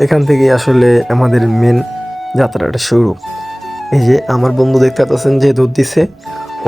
এখান থেকে আসলে আমাদের মেন যাত্রাটা শুরু। এই যে আমার বন্ধু দেখতে পাচ্ছেন যে দুধ দিছে।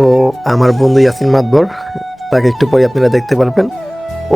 ও আমার বন্ধু ইয়াসিন মাতবর, তাকে একটু পরে আপনারা দেখতে পারবেন।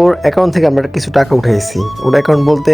ওর অ্যাকাউন্ট থেকে আমরা কিছু টাকা উঠাইছি। ওর অ্যাকাউন্ট বলতে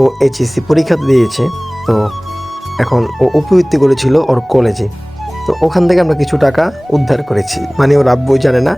ও এইচএসসি পরীক্ষা দিয়েছে। তো এখন ও উপবৃত্তি করেছিল ওর কলেজে তো ওখান থেকে আমরা কিছু টাকা উদ্ধার করেছি। মানে ওর আব্বু জানে না।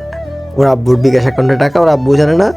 ওর আব্বুর বিকাশ অ্যাকাউন্টে টাকা, ওর আব্বু জানে না।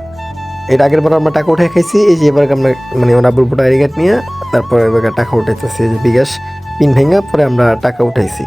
এর আগের বার আমরা টাকা উঠে খাইছি, এই যে এবার আমরা মানে ওরা বলব আইডি কার্ড নিয়ে, তারপরে এবার টাকা উঠাইতেছি যে বিকাশ, পিন ভেঙে পরে আমরা টাকা উঠাইছি।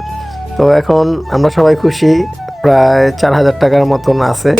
তো এখন আমরা সবাই খুশি প্রায় চার হাজার টাকার মতন আছে।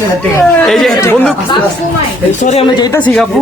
এই যে বন্ধু সরি আমরা যাইতাছি আপু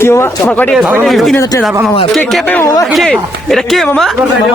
কি মামা তোমার কয়টি কয়টি তিন হাজার টাকা দাম আমার। কে কে মামা কে? এটা কে মামা মামা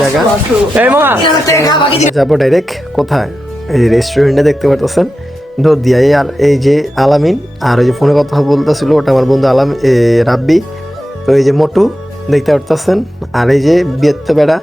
জায়গা এই মামা। যাব ডাইরেক্ট কোথায়? এই রেস্টুরেন্টে দেখতে পারতেছেন। দিয়াই আর এই যে আলামিন আর ওই যে ফোনে কথা বলতেছিল ওটা আমার বন্ধু আলাম এ, রাব্বি। তো এই যে মোটু, দেখতে পারতেছেন? আর এই যে বিয়েত্ত বেড়া,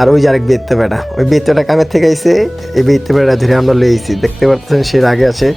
আর ওই যে আরেক বিয়েত্ত বেড়া। ওই বিয়েত্ত বেড়া কামের থেকে আইসে এই বিয়েত্ত বেড়া ধরে আমরা লইছি। দেখতে পারতেছেন সে আগে আছে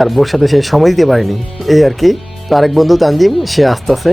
আর বোর সাথে সে সময় দিতে পারেনি। এই আর কি। তো আরেক বন্ধু তানজিম, সে আসতেছে।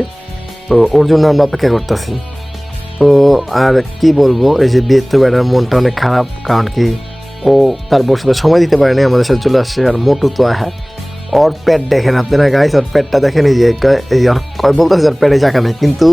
তো ওর জন্য আমরা অপেক্ষা করতেছি। তো আর কি বলব, এই যে বিয়ের তো বেড়ার মনটা অনেক খারাপ, কারণ কি ও তার বউর সাথে সময় দিতে পারেনি, আমাদের সাথে চলে আসছে। আর মোটু তো হ্যাঁ ওর পেট দেখেন আপনারা গাইস ওর পেটটা দেখেন এই যে এই ওর বলতেছে ওর পেটে জায়গা নেই কিন্তু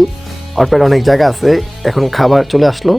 ওর পেটে অনেক জায়গা আছে। এখন খাবার চলে আসলো।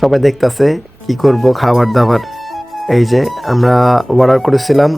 সবাই দেখতাছে কি করব খাবার দাবার। এই যে আমরা অর্ডার করেছিলাম।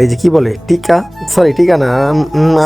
এই যে কি বলে? টিকা? সরি টিকা না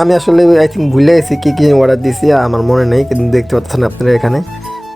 আমি আসলে আই থিঙ্ক ভুলে গেছি কী কী অর্ডার দিয়েছি আমার মনে নেই কিন্তু দেখতে পাচ্ছেন আপনারা এখানে।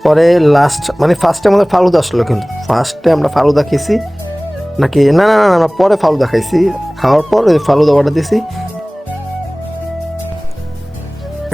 পরে লাস্ট মানে ফার্স্টে আমাদের ফালুদা আসলো কিন্তু। ফার্স্টে আমরা ফালুদা খেয়েছি নাকি না না না, আমরা পরে ফালুদা খাইছি। খাওয়ার পর ওই ফালুদা অর্ডার দিছি।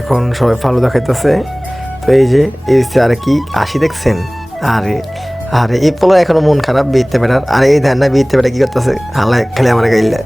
এখন সবাই ফালুদা খাইতেছে। তো এই যে, এই আর কি আসি দেখছেন? আরে আরে, এই পোলা এখনও মন খারাপ, বিয়েতে বেড়ার। আর, এই ধ্যান না বিয়েতে বেড়া কি করতেছে? হালায় খেলে আমার গাইলে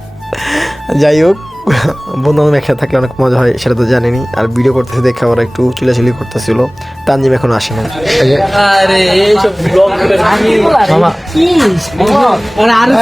যাই হোক বন্ধু বান্ধব একসাথে থাকলে অনেক মজা হয় সেটা তো জানেনি। আর ভিডিও করতেছে দেখে ওরা একটু চিলাচিলি করতেছিল। তানজিম এখন আসে না এই যে আরে এই সব ব্লগ মামা। আর আরও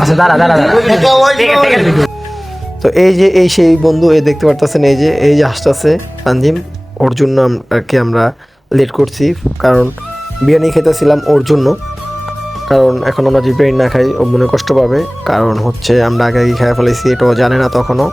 আচ্ছা দাঁড়া দাঁড়া দাঁড়া তো এই যে এই সেই বন্ধু এই দেখতে পারতেছেন এই যে এই যে আসতেছে তানজিম। ওর জন্য আর কি আমরা লেট করছি কারণ বিরিয়ানি খেতেছিলাম ওর জন্য। কারণ এখন আমরা যে বিরিয়ানি না খাই, ও মনে কষ্ট পাবে। কারণ হচ্ছে আমরা আগে আগে খেয়ে ফেলেছি এটাও জানে না তখনও।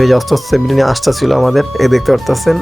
এই যে আস্তে আস্তে বিরিয়ানি আসতেছিল আমাদের, এ দেখতে পারতেছেন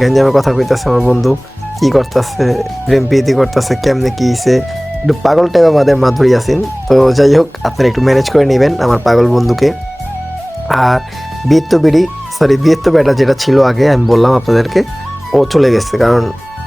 গ্যাঞ্জামে কথা কইতেছে আমার বন্ধু, কী করতেছে প্রেম প্রীতি করতেছে, কেমনে কী হিসে একটু পাগল টাইপ আমাদের মাধুরী আসিন তো যাই হোক, আপনারা একটু ম্যানেজ করে নেবেন আমার পাগল বন্ধুকে। আর বীরত্ব বিড়ি সরি বীরত্ব বেটা যেটা ছিল আগে, আমি বললাম আপনাদেরকে, ও চলে গেছে। কারণ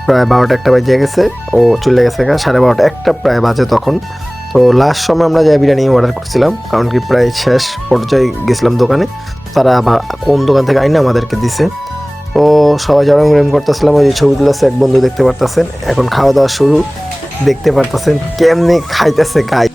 প্রায় বারোটা একটা বাজে গেছে, ও চলে গেছে সাড়ে বারোটা, একটা প্রায় বাজে তখন। তো লাস্ট সময় আমরা যাই বিরিয়ানি অর্ডার করছিলাম, কারণ কি প্রায় শেষ পর্যায়ে গেছিলাম দোকানে। তারা কোন দোকান থেকে আইনা আমাদেরকে দিছে। তো সবাই জড়াম গরম করতেছিলাম, ওই যে ছবি তুলেছে এক বন্ধু দেখতে পারতেছেন। এখন খাওয়া দাওয়া শুরু, দেখতে পারতেছেন কেমনি খাইতেছে গাই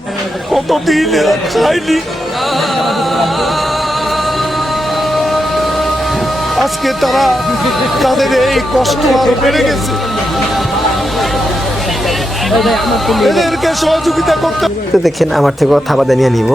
কতদিন খাইনি। আজকে তারা তাদের এই কষ্ট আরও বেড়ে গেছে। এদেরকে সহযোগিতা করতে তো দেখেন আমার থেকে থাবা দিয়ে নিয়ে নিব।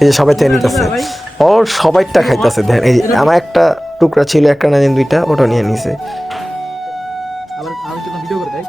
এই যে সবাই থেকে নিতেছে। ওর সবাইটা খাইতেছে দেন এই আমার একটা টুকরা ছিল একটা না দুইটা ওটা নিয়ে নিছে। আবার আমি ভিডিও এই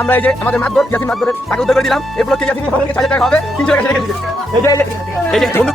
আমরা এই যে আমাদের মাতবর ইয়াসিন মাতবরের টাকা উদ্ধার করে দিলাম এই ব্লকে ইয়াসিন সকলকে চার টাকা হবে তিনশো টাকা রেখে এই যে এই যে এই যে বন্ধু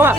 মামা